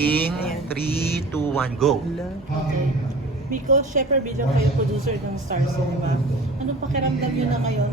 In Ayan. 3, 2, 1, go! Miko, syempre bilang kayo producer ng Star Cinema, anong pakiramdam nyo na ngayon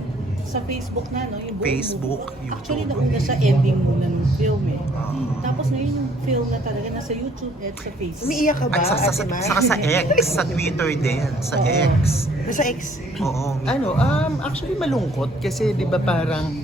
sa Facebook na, no? Yung buong Facebook, movie. YouTube. Actually, nauna sa ending muna ng film eh. Ah. Tapos ngayon yung film na talaga nasa YouTube at sa Facebook. Umiiyak ka ba, At sa, sa, sa, Ate saka sa X, sa Twitter din, sa Oo. X. Nasa X. Oo. Ano, um, actually malungkot kasi 'di ba parang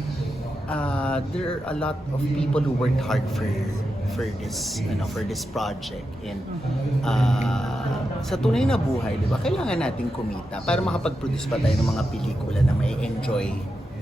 uh, there are a lot of people who worked hard for for this ano for this project and uh, sa tunay na buhay 'di ba kailangan nating kumita para makapag-produce pa tayo ng mga pelikula na may enjoy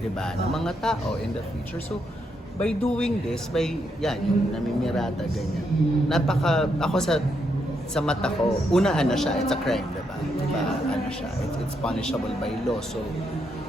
'di ba ng mga tao in the future so by doing this by yan yung namimirata ganyan napaka ako sa sa mata ko, una ano siya, it's a crime, diba? Diba, ano siya, it's, it's punishable by law. So,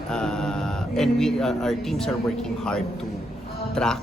uh, and we, uh, our teams are working hard to track,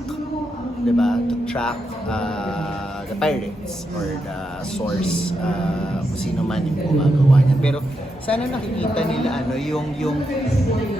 diba? To track uh, the pirates or the source, uh, kung sino man yung gumagawa niya. Pero sana nakikita nila ano yung yung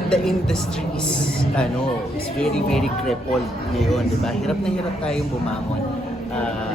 the industry is ano is very very crippled ngayon, 'di ba? Hirap na hirap tayong bumangon ah,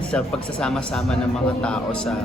sa pagsasama-sama ng mga tao sa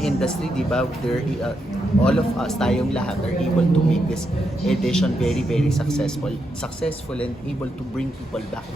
industry, 'di ba? There uh, all of us, tayong lahat are able to make this edition very very successful, successful and able to bring people back.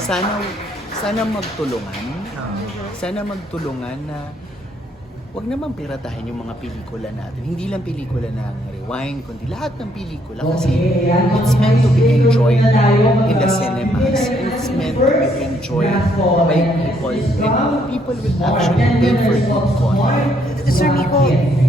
Sana sana magtulungan, sana magtulungan na wag naman piratahin yung mga pelikula natin. Hindi lang pelikula ng rewind, kundi lahat ng pelikula kasi it's meant to be enjoyed in the cinemas. Be enjoyed by people and people will actually pay for good content. Sir Miko,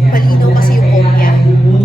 malinaw kasi yung kopya.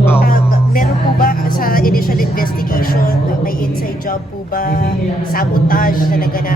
Oo. Ah, meron po ba sa initial investigation, may inside job po ba, sabotage talaga na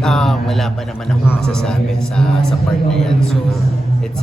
Ah, wala pa naman ako masasabi sa sa part na yan. So, it's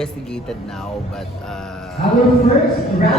investigated now but uh,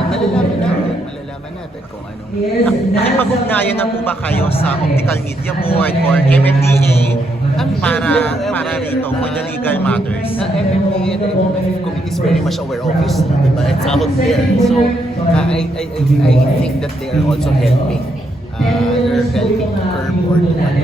malalaman natin, malalaman natin kung anong Nakipag-ugnayan na po ba kayo sa Optical Media Board or MMDA para para rito for the legal matters? Uh, MMDA and the MMF committee is very much aware, obviously, diba? It's out there. So, uh, I, I, I, I think that they are also helping. Uh, they're helping to curb or to.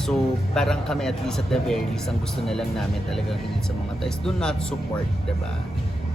So, parang kami at least at the very least, ang gusto na lang namin talagang hingin sa mga guys, do not support, diba?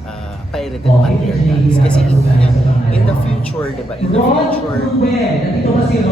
Uh, pirated materials. Kasi in, in the future, diba? In the future,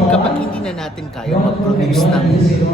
kapag hindi na natin kaya mag-produce ng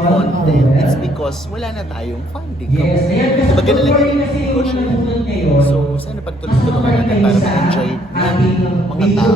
content, it's because wala na tayong funding. Diba ganun lang yun? negosyo. So, sana pagtulong-tulungan natin para ma-enjoy ng mga tao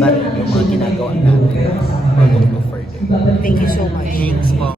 para yung mga ginagawa natin. To further. Thank you so much. Thanks po.